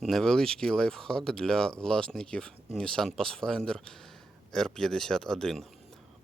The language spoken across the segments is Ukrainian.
Невеличкий лайфхак для власників Nissan Pathfinder R51.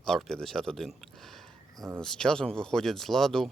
R51. Е, З часом виходять з ладу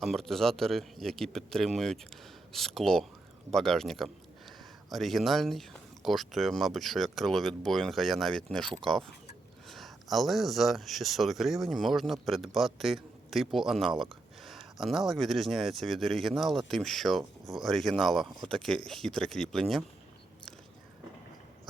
амортизатори, які підтримують скло багажника. Оригінальний коштує, мабуть, що як крило від Боїнга я навіть не шукав. Але за 600 гривень можна придбати типу аналог. Аналог відрізняється від оригіналу тим, що в оригінала отаке хитре кріплення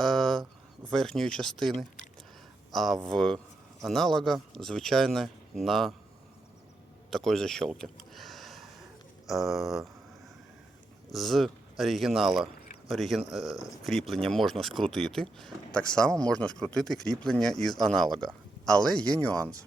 е, верхньої частини, а в аналога, звичайно, на такої защолки. Е, з оригінала оригін... е, кріплення можна скрутити, так само можна скрутити кріплення із аналога. Але є нюанс.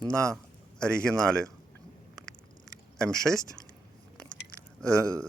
На оригіналі М6. Е,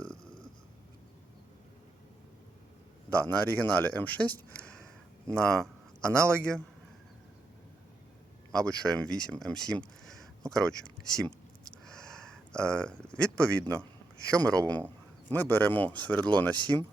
да, на оригіналі М6, на аналогі, мабуть, що М8, М7. Ну, коротше, 7. Е, відповідно, що ми робимо? Ми беремо свердло на 7,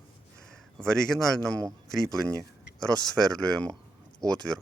в оригінальному кріпленні розсверлюємо отвір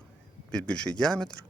під більший діаметр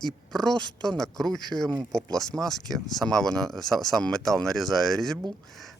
і просто накручуємо по пластмасці. Сама вона, сам метал нарізає різьбу,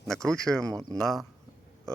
накручуємо на е,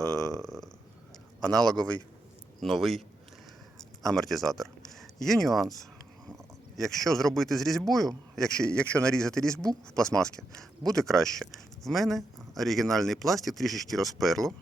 аналоговий новий амортизатор. Є нюанс. Якщо зробити з різьбою, якщо, якщо нарізати різьбу в пластмасці, буде краще. В мене оригінальний пластик трішечки розперло.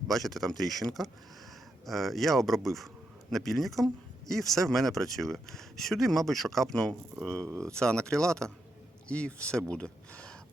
Бачите, там тріщинка. Е, Я обробив напільником і все в мене працює. Сюди, мабуть, що капну е, ця анакрилата і все буде.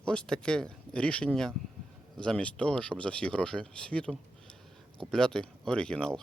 Ось таке рішення замість того, щоб за всі гроші світу купляти оригінал.